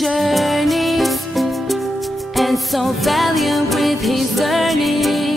journeys and so valiant with his learning.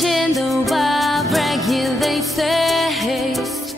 In the wild regulates their haste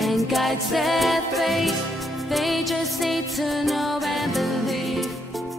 and guides their fate. They just need to know and believe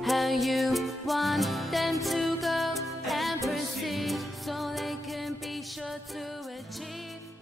how you want them to go and proceed so they can be sure to achieve.